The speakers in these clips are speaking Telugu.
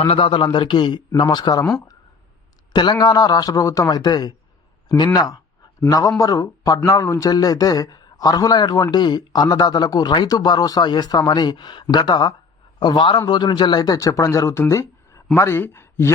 అన్నదాతలందరికీ నమస్కారము. తెలంగాణ రాష్ట్ర ప్రభుత్వం అయితే నిన్న నవంబరు పద్నాలుగు నుంచి వెళ్ళి అయితే అర్హులైనటువంటి అన్నదాతలకు రైతు భరోసా వేస్తామని గత వారం రోజుల నుంచి అయితే చెప్పడం జరుగుతుంది. మరి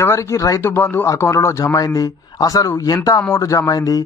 ఎవరికి రైతు బంధు అకౌంట్లో జమ అయింది అసలు ఎంత అమౌంట్ జమ అయింది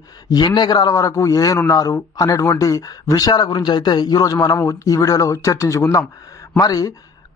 ఎన్ని ఎకరాల వరకు ఏనున్నారు అనేటువంటి విషయాల గురించి అయితే ఈరోజు మనము ఈ వీడియోలో చర్చించుకుందాం. మరి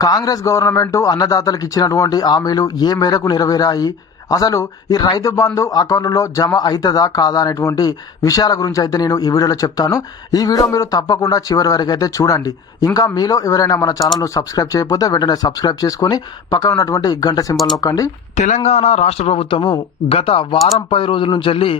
కాంగ్రెస్ గవర్నమెంట్ అన్నదాతలకు ఇచ్చినటువంటి హామీలు ఏ మేరకు నెరవేరాయి? అసలు ఈ రైతు బంధు అకౌంట్లో జమ అవుతుందా కాదా అనేటువంటి విషయాల గురించి అయితే నేను ఈ వీడియోలో చెప్తాను. ఈ వీడియో మీరు తప్పకుండా చివరి వరకు అయితే చూడండి. ఇంకా మీలో ఎవరైనా మన ఛానల్ను సబ్స్క్రైబ్ చేయకపోతే వెంటనే సబ్స్క్రైబ్ చేసుకుని పక్కన ఉన్నటువంటి గంట సింబల్ నొక్కండి. తెలంగాణ రాష్ట్ర ప్రభుత్వము గత వారం పది రోజుల నుంచి వెళ్ళి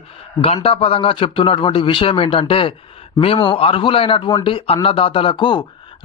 గంటాపదంగా చెప్తున్నటువంటి విషయం ఏంటంటే మేము అర్హులైనటువంటి అన్నదాతలకు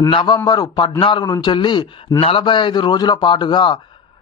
నవంబరు పద్నాలుగు నుంచి వెళ్ళి నలభై ఐదు రోజుల పాటుగా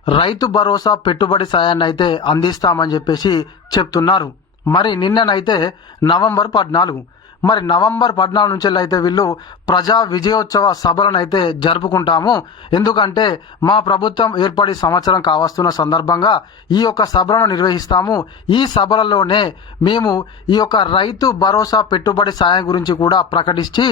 రైతు భరోసా పెట్టుబడి సాయాన్ని అయితే అందిస్తామని చెప్పేసి చెప్తున్నారు. మరి నిన్ననైతే నవంబర్ పద్నాలుగు. మరి నవంబర్ పద్నాలుగు నుంచి అయితే వీళ్ళు ప్రజా విజయోత్సవ సభలను అయితే జరుపుకుంటాము. ఎందుకంటే మా ప్రభుత్వం ఏర్పడి సంవత్సరం కావస్తున్న సందర్భంగా ఈ యొక్క సభలను నిర్వహిస్తాము. ఈ సభలలోనే మేము ఈ యొక్క రైతు భరోసా పెట్టుబడి సాయం గురించి కూడా ప్రకటించి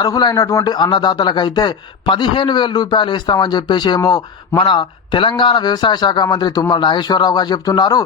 అర్హులైనటువంటి అన్నదాతలకైతే పదిహేను వేల రూపాయలు ఇస్తామని చెప్పేసి ఏమో మన తెలంగాణ వ్యవసాయ శాఖ మంత్రి తుమ్మల నాగేశ్వరరావు గారు చెప్తున్నారు.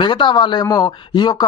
మిగతా వాళ్ళేమో ఈ యొక్క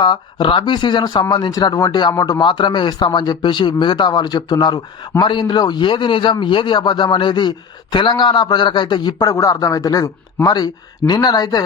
రబీ సీజన్ సంబంధించినటువంటి అమౌంట్ మాత్రమే ఇస్తామని చెప్పేసి మిగతా వాళ్ళు చెప్తున్నారు. మరి ఇందులో ఏది నిజం ఏది అబద్ధం అనేది తెలంగాణ ప్రజలకైతే ఇప్పటి కూడా అర్థమైతే లేదు. మరి నిన్ననైతే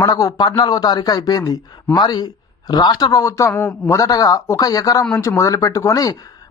మనకు పద్నాలుగో తారీఖు అయిపోయింది. మరి రాష్ట్ర ప్రభుత్వం మొదటగా ఒక ఎకరం నుంచి మొదలుపెట్టుకొని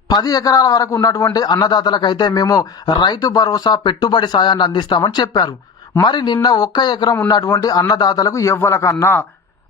పది ఎకరాల వరకు ఉన్నటువంటి అన్నదాతలకైతే మేము రైతు భరోసా పెట్టుబడి సాయాన్ని అందిస్తామని చెప్పారు. మరి నిన్న ఒక్క ఎకరం ఉన్నటువంటి అన్నదాతలకు ఇవ్వలకన్నా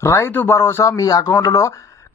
రైతు భరోసా మీ అకౌంట్లో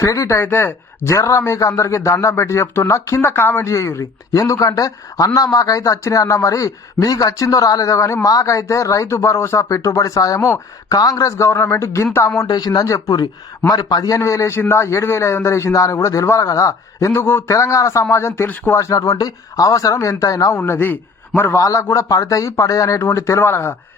క్రెడిట్ అయితే జర్రా మీకు అందరికీ దండం పెట్టి చెప్తున్నా కింద కామెంట్ చేయుర్రి. ఎందుకంటే అన్న మాకైతే వచ్చినాయి అన్న మరి మీకు వచ్చిందో రాలేదో కానీ మాకైతే రైతు భరోసా పెట్టుబడి సాయము కాంగ్రెస్ గవర్నమెంట్ గింత అమౌంట్ వేసిందని చెప్పుర్రి. మరి పదిహేను వేలు వేసిందా ఏడు వేల ఐదు వందలు వేసిందా అని కూడా తెలియాలి కదా. ఎందుకు? తెలంగాణ సమాజం తెలుసుకోవాల్సినటువంటి అవసరం ఎంతైనా ఉన్నది. మరి వాళ్ళకు కూడా పడతాయి పడే అనేటువంటి తెలియాలి కదా.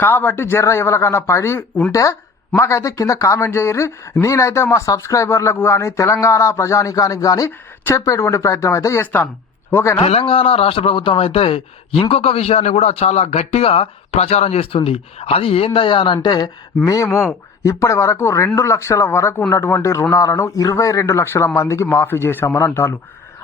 కాబట్టి జర్ర ఎవరికన్నా పడి ఉంటే మాకైతే కింద కామెంట్ చేయరు నేనైతే మా సబ్స్క్రైబర్లకు కానీ తెలంగాణ ప్రజానికానికి కానీ చెప్పేటువంటి ప్రయత్నం అయితే చేస్తాను. ఓకే తెలంగాణ రాష్ట్ర ప్రభుత్వం అయితే ఇంకొక విషయాన్ని కూడా చాలా గట్టిగా ప్రచారం చేస్తుంది. అది ఏందయ్యా అంటే మేము ఇప్పటి వరకు రెండు లక్షల వరకు ఉన్నటువంటి రుణాలను ఇరవై రెండు లక్షల మందికి మాఫీ చేశామని అంటారు.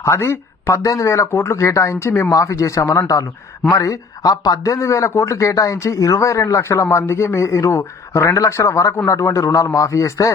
అది పద్దెనిమిది వేల కోట్లు కేటాయించి మేము మాఫీ చేశామని అంటారు మరి ఆ పద్దెనిమిది వేల కోట్లు కేటాయించి ఇరవై రెండు లక్షల మందికి మీరు రెండు లక్షల వరకు ఉన్నటువంటి రుణాలు మాఫీ చేస్తే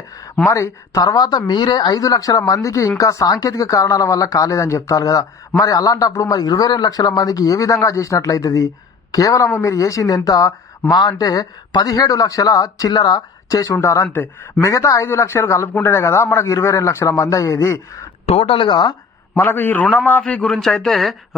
మరి తర్వాత మీరే ఐదు లక్షల మందికి ఇంకా సాంకేతిక కారణాల వల్ల కాలేదని చెప్తారు కదా. మరి అలాంటప్పుడు మరి ఇరవై రెండు లక్షల మందికి ఏ విధంగా చేసినట్లయితుంది? కేవలం మీరు చేసింది ఎంత? మా అంటే పదిహేడు లక్షల చిల్లర చేసి ఉంటారు అంతే. మిగతా ఐదు లక్షలు కలుపుకుంటేనే కదా మనకు ఇరవై రెండు లక్షల మంది అయ్యేది. టోటల్గా మనకు ఈ రుణమాఫీ గురించి అయితే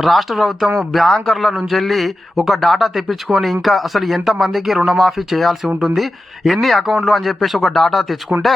రాష్ట్ర ప్రభుత్వం బ్యాంకర్ల నుంచి వెళ్ళి ఒక డాటా తెప్పించుకొని ఇంకా అసలు ఎంతమందికి రుణమాఫీ చేయాల్సి ఉంటుంది ఎన్ని అకౌంట్లు అని చెప్పేసి ఒక డాటా తెచ్చుకుంటే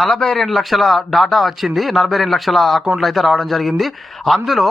నలభై రెండు లక్షల డాటా వచ్చింది నలభై రెండు లక్షల అకౌంట్లు అయితే రావడం జరిగింది. అందులో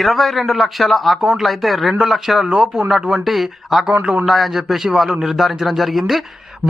ఇరవై రెండు లక్షల అకౌంట్లు అయితే రెండు లక్షల లోపు ఉన్నటువంటి అకౌంట్లు ఉన్నాయని చెప్పేసి వాళ్ళు నిర్ధారించడం జరిగింది.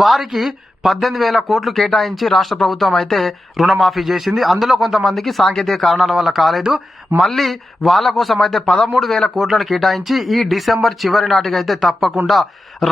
వారికి పద్దెనిమిది వేల కోట్లు కేటాయించి రాష్ట్ర ప్రభుత్వం అయితే రుణమాఫీ చేసింది. అందులో కొంతమందికి సాంకేతిక కారణాల వల్ల కాలేదు. మళ్ళీ వాళ్ళ కోసం అయితే పదమూడు వేల కోట్లను కేటాయించి ఈ డిసెంబర్ చివరి నాటికి అయితే తప్పకుండా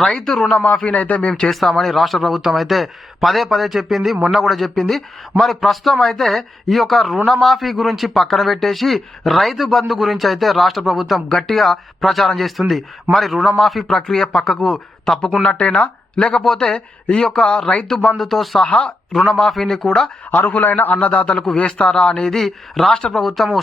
రైతు రుణమాఫీని అయితే మేము చేస్తామని రాష్ట్ర ప్రభుత్వం అయితే పదే పదే చెప్పింది మొన్న కూడా చెప్పింది. మరి ప్రస్తుతం అయితే ఈ యొక్క రుణమాఫీ గురించి పక్కన పెట్టేసి రైతు బంధు గురించి అయితే రాష్ట్ర ప్రభుత్వం గట్టిగా ప్రచారం చేస్తుంది. మరి రుణమాఫీ ప్రక్రియ పక్కకు తప్పుకున్నట్టేనా? లేకపోతే ఈ యొక్క రైతు బంధుతో సహా రుణమాఫీని కూడా అర్హులైన అన్నదాతలకు వేస్తారా అనేది రాష్ట్ర ప్రభుత్వం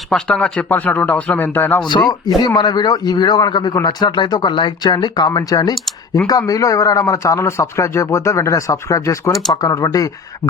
స్పష్టంగా చెప్పాల్సినటువంటి అవసరం ఎంతైనా ఉంది. ఇది మన వీడియో. ఈ వీడియో కనుక మీకు నచ్చినట్లయితే ఒక లైక్ చేయండి కామెంట్ చేయండి. ఇంకా మీలో ఎవరైనా మన ఛానల్ సబ్స్క్రైబ్ చేయకపోతే వెంటనే సబ్స్క్రైబ్ చేసుకొని పక్కనటువంటి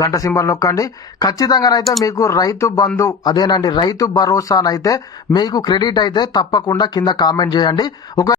గంట సింబల్ నొక్కండి. ఖచ్చితంగానైతే మీకు రైతు బంధు అదేనండి రైతు భరోసానైతే మీకు క్రెడిట్ అయితే తప్పకుండా కింద కామెంట్ చేయండి. ఒక